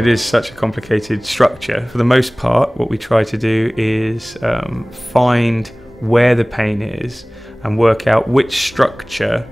It is such a complicated structure. For the most part, what we try to do is um, find where the pain is and work out which structure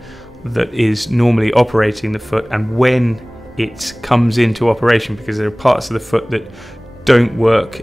that is normally operating the foot and when it comes into operation because there are parts of the foot that don't work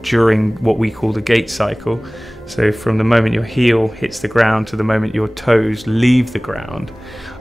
during what we call the gait cycle. So, from the moment your heel hits the ground to the moment your toes leave the ground,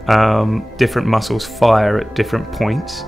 um, different muscles fire at different points,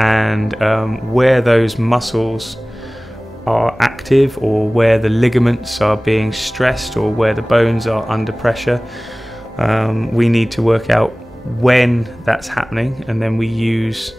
and um, where those muscles are active or where the ligaments are being stressed or where the bones are under pressure. Um, we need to work out when that's happening, and then we use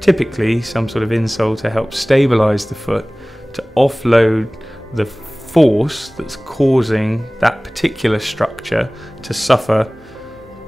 typically some sort of insole to help stabilize the foot to offload the force that's causing that particular structure to suffer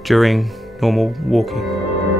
during normal walking.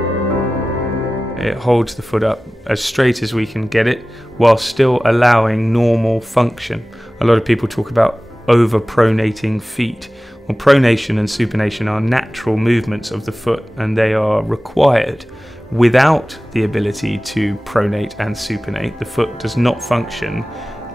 It holds the foot up as straight as we can get it while still allowing normal function. A lot of people talk about over pronating feet. Well, pronation and supination are natural movements of the foot and they are required. Without the ability to pronate and supinate, the foot does not function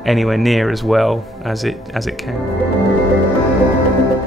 anywhere near as well as it as it can.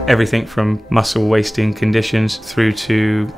Everything from muscle wasting conditions through to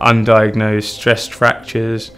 undiagnosed stress fractures,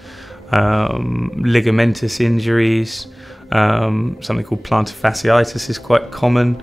um, ligamentous injuries, um, something called plantar fasciitis is quite common,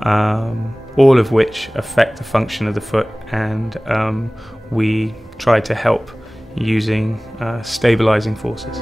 um, all of which affect the function of the foot, and um, we try to help using uh, stabilizing forces.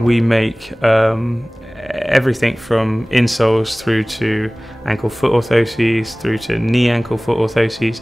We make um, everything from insoles through to ankle foot orthoses, through to knee ankle foot orthoses.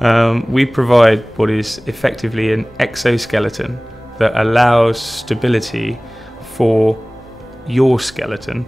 Um, we provide what is effectively an exoskeleton that allows stability for your skeleton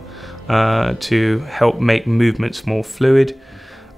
uh, to help make movements more fluid,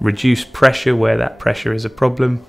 reduce pressure where that pressure is a problem,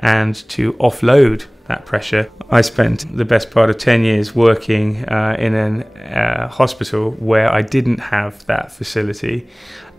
and to offload that pressure. I spent the best part of 10 years working uh, in a uh, hospital where I didn't have that facility.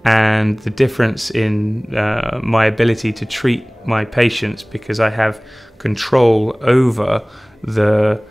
And the difference in uh, my ability to treat my patients because I have control over the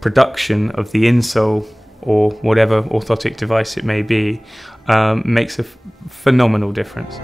production of the insole or whatever orthotic device it may be um, makes a phenomenal difference.